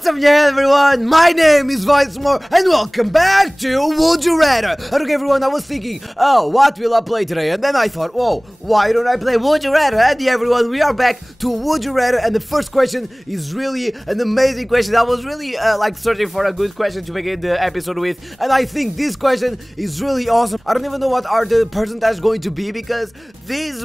What's up, yeah, everyone? My name is Vycemor, and welcome back to Would You Rather. Okay, everyone, I was thinking, oh, what will I play today? And then I thought, whoa, why don't I play Would You Rather? And yeah, everyone, we are back to Would You Rather, and the first question is really an amazing question. I was really, uh, like, searching for a good question to begin the episode with, and I think this question is really awesome. I don't even know what are the percentage going to be, because this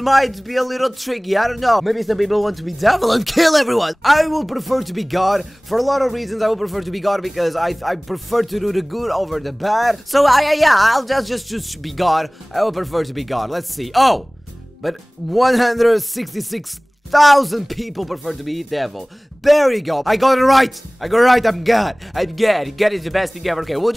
might be a little tricky. I don't know. Maybe some people want to be devil and kill everyone. I will prefer to be God for a lot of reasons I would prefer to be God because I I prefer to do the good over the bad. So I yeah, I'll just just just be God. I would prefer to be God. Let's see. Oh, but 166,000 people prefer to be devil. There you go. I got it right. I got it right. I'm God. I'm God. God is the best thing ever. Okay, would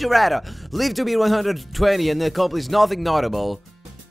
you rather live to be 120 and accomplish nothing notable?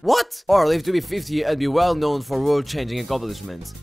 What? Or live to be 50 and be well known for world-changing accomplishments?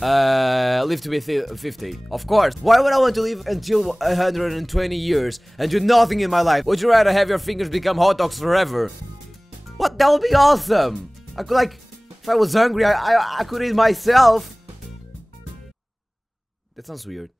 Uh, live to be 50. Of course. Why would I want to live until 120 years and do nothing in my life? Would you rather have your fingers become hot dogs forever? What? That would be awesome. I could like, if I was hungry, I, I, I could eat myself. That sounds weird.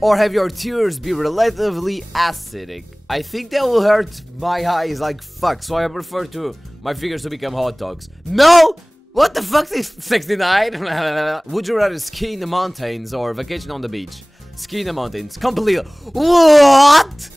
Or have your tears be relatively acidic. I think that will hurt my eyes like fuck, so I prefer to my fingers to become hot dogs. No! What the fuck is 69? Would you rather ski in the mountains or vacation on the beach? Ski in the mountains. Completely. What?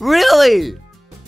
really?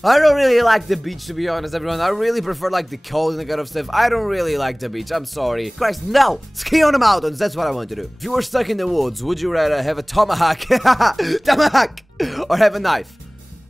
I don't really like the beach to be honest everyone. I really prefer like the cold and the kind of stuff. I don't really like the beach. I'm sorry. Christ, no! Ski on the mountains. That's what I want to do. If you were stuck in the woods, would you rather have a tomahawk? tomahawk! Or have a knife?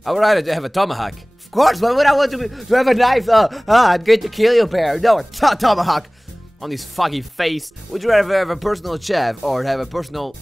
I would rather have a tomahawk. Of course, why would I want to, be, to have a knife? Uh, uh, I'm going to kill you, bear. No, a tomahawk on his foggy face. Would you rather have a personal chef or have a personal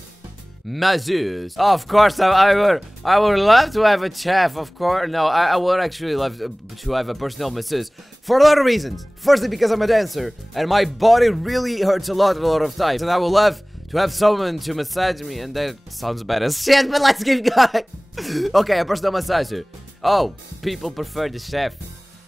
masseuse? Oh, of course, I, I, would. I would love to have a chef. Of course, no, I, I would actually love to have a personal masseuse for a lot of reasons. Firstly, because I'm a dancer and my body really hurts a lot a lot of times, and I would love to have someone to massage me, and that sounds bad as shit. But let's keep going. okay, a personal massager. Oh, people prefer the chef.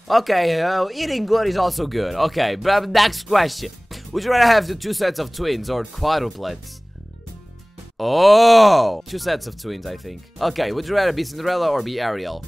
Okay, uh, eating good is also good. Okay, but next question. Would you rather have the two sets of twins or quadruplets? Oh, two sets of twins, I think. Okay, would you rather be Cinderella or be Ariel?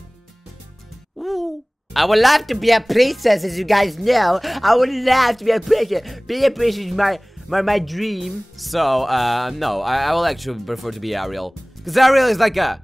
Ooh. I would love to be a princess, as you guys know. I would love to be a princess. Being a princess is my, my, my dream. So, uh, no, I, I will actually prefer to be Ariel. Because Ariel is like a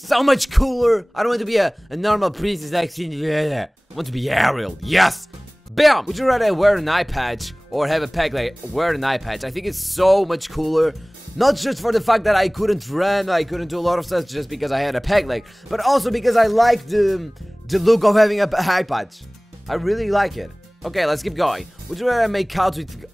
so much cooler. I don't want to be a, a normal princess like. I want to be Ariel. Yes. Bam! Would you rather wear an eye patch or have a peg like wear an eye patch? I think it's so much cooler. Not just for the fact that I couldn't run, I couldn't do a lot of stuff just because I had a peg leg, but also because I like the, the look of having a eye patch. I really like it. Okay, let's keep going. Would you rather make out with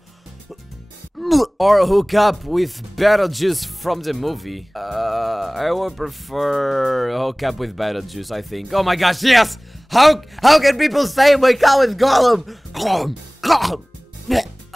or hook up with Beetlejuice from the movie. Uh, I would prefer hook up with Beetlejuice, I think. Oh my gosh, yes! How how can people say wake up with Gollum? Gollum, Gollum.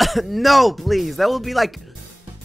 no, please. That would be like...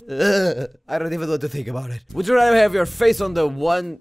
Uh, I don't even know what to think about it. Would you rather have your face on the one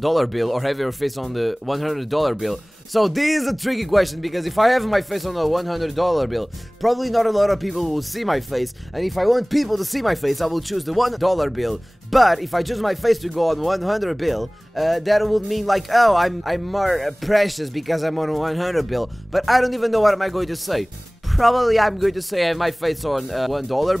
dollar bill or have your face on the $100 bill? So this is a tricky question because if I have my face on a $100 bill, probably not a lot of people will see my face. And if I want people to see my face, I will choose the $1 bill. But if I choose my face to go on 100 bill, uh, that would mean like, oh, I'm I'm more uh, precious because I'm on a 100 bill. But I don't even know what am I going to say. Probably I'm going to say I have my face on a $1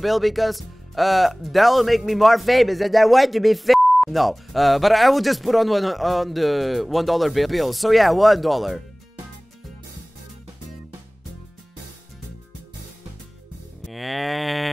bill because uh, that will make me more famous and I want to be famous. No, uh, but I will just put on one on the one dollar bill. So yeah, one dollar.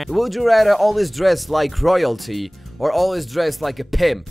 Would you rather always dress like royalty or always dress like a pimp?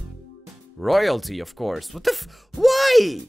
Royalty, of course. What the f- Why?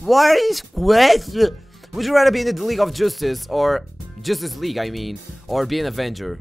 What is question? Would you rather be in the League of Justice or Justice League, I mean, or be an Avenger?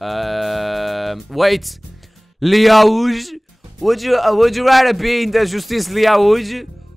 Um, wait. Liauge? Would you uh, would you rather be in the Justice League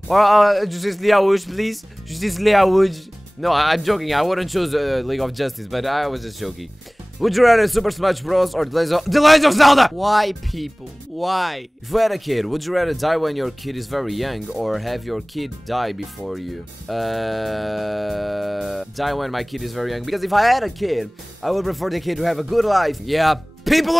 or uh, Justice League, please? Justice League. No, I, am joking. I wouldn't choose uh, League of Justice, but I was just joking. Would you rather Super Smash Bros or The Legend of, the Legend of Zelda? Why people? Why? If you had a kid, would you rather die when your kid is very young or have your kid die before you? Uh, die when my kid is very young. Because if I had a kid, I would prefer the kid to have a good life. Yeah, people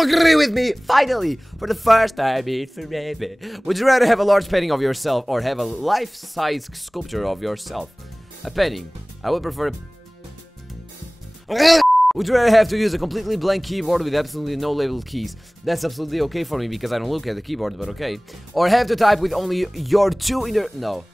agree with me. Finally, for the first time in forever. Would you rather have a large painting of yourself or have a life-size sculpture of yourself? A painting. I would prefer. Would you rather have to use a completely blank keyboard with absolutely no labeled keys? That's absolutely okay for me because I don't look at the keyboard, but okay. Or have to type with only your two in the... No.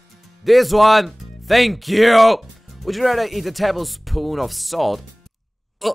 This one! Thank you! Would you rather eat a tablespoon of salt? Uh,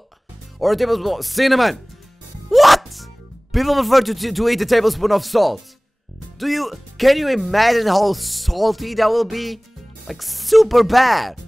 or a tablespoon of cinnamon? What? People prefer to, to, eat a tablespoon of salt. Do you... Can you imagine how salty that will be? Like, super bad.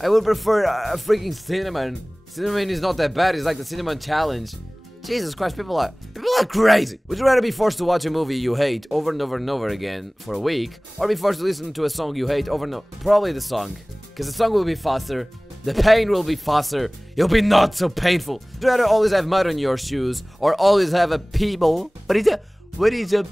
I would prefer a freaking cinnamon Cinnamon is not that bad, it's like the cinnamon challenge. Jesus Christ, people are people are crazy. Would you rather be forced to watch a movie you hate over and over and over again for a week, or be forced to listen to a song you hate over and over? Probably the song, because the song will be faster, the pain will be faster, You'll be not so painful. Would you rather always have mud on your shoes, or always have a people? What is a what is a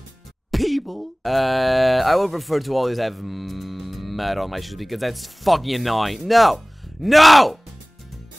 people? Uh, I would prefer to always have mud on my shoes because that's fucking annoying. No, no.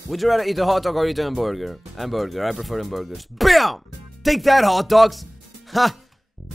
Would you rather eat a hot dog or eat a hamburger? Hamburger. I prefer hamburgers. BAM! Take that, hot dogs! Ha!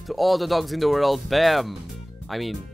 To all the dogs in the world. Bam! I mean,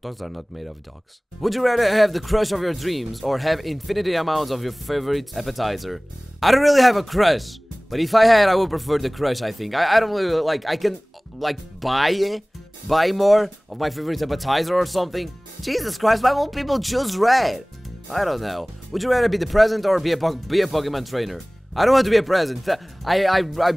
dogs are not made of dogs. Would you rather have the crush of your dreams or have infinity amounts of your favorite appetizer? I don't really have a crush. But if I had, I would prefer the crush, I think. I, I don't really, like, I can, like, buy. Buy more of my favorite appetizer or something. Jesus Christ, why won't people choose red? I don't know. Would you rather be the president or be a be a Pokemon trainer? I don't want to be a president. I I I,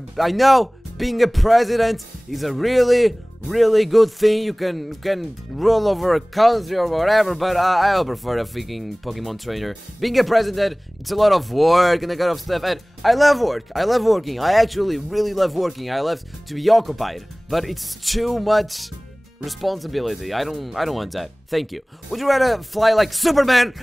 I know being a president is a really really good thing. You can can rule over a country or whatever, but I, I prefer a freaking Pokemon trainer. Being a president, it's a lot of work and a lot of stuff, and I love work. I love working. I actually really love working. I love to be occupied, but it's too much responsibility. I don't I don't want that. Thank you. Would you rather fly like Superman?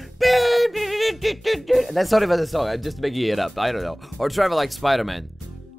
That's not even a song. I'm just making it up. I don't know. Or travel like Spider-Man.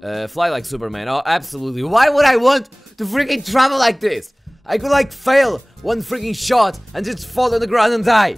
Uh, fly like Superman. Oh, absolutely. Why would I want to freaking travel like this? I could like fail one freaking shot and just fall on the ground and die.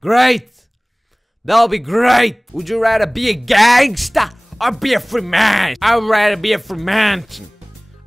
Great. That'll be great. Would you rather be a gangster or be a free man? I'd rather be a free man.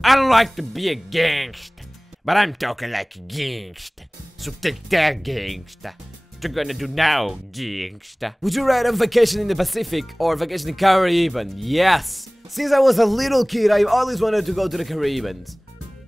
I don't like to be a gangster. But I'm talking like a gangster. So take that, gangsta. What you gonna do now, gangsta? Would you rather vacation in the Pacific or vacation in Caribbean? Yes! Since I was a little kid, I always wanted to go to the Caribbean.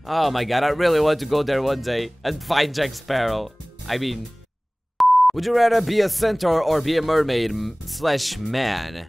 Oh my god, I really want to go there one day and find Jack Sparrow. I mean... Would you rather be a centaur or be a mermaid slash man?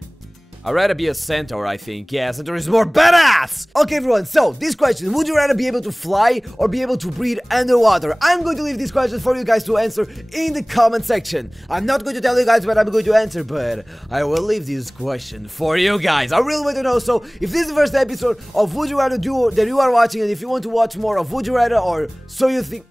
I'd rather be a centaur, I think. Yeah, centaur is more badass! Okay, everyone, so, this question, would you rather be able to fly or be able to breathe underwater? I'm going to leave this question for you guys to answer in the comment section. I'm not going to tell you guys what I'm going to answer, but I will leave this question for you guys. I really want to know, so, if this is the first episode of Would You Rather Do that you are watching, and if you want to watch more of Would You Rather, or So You Think...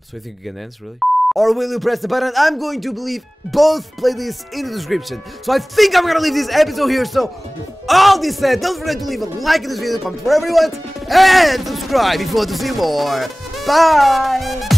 So You Think You Can Dance, really? Or will you press the button? I'm going to leave both playlists in the description. So I think I'm gonna leave this episode here. So all this said, don't forget to leave a like in this video, comment for everyone, and subscribe if you want to see more. Bye!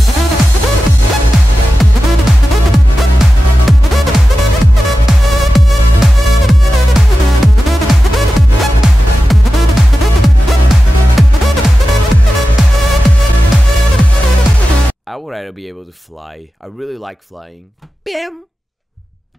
Fly. I really like flying. Bam!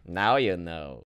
Now you know.